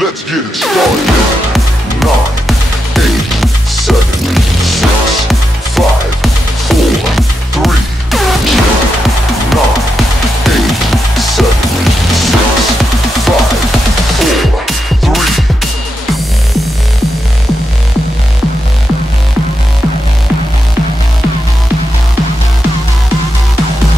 Let's get it started. Nine,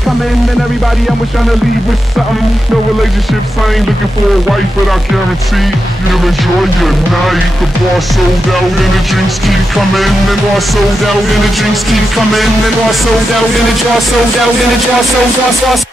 the keep coming And everybody I'm trying to leave with something. No relationships, I ain't looking for a wife But I guarantee you'll enjoy your night. The bar sold out and the drinks keep coming And bar sold out and the drinks keep coming And bar sold out and the jar sold out And the jar sold out, sold out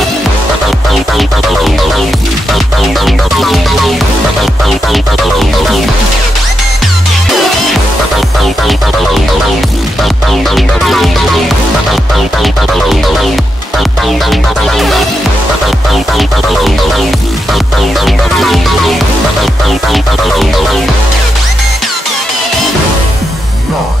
nine,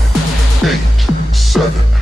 eight, seven,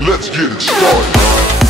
Let's get it started.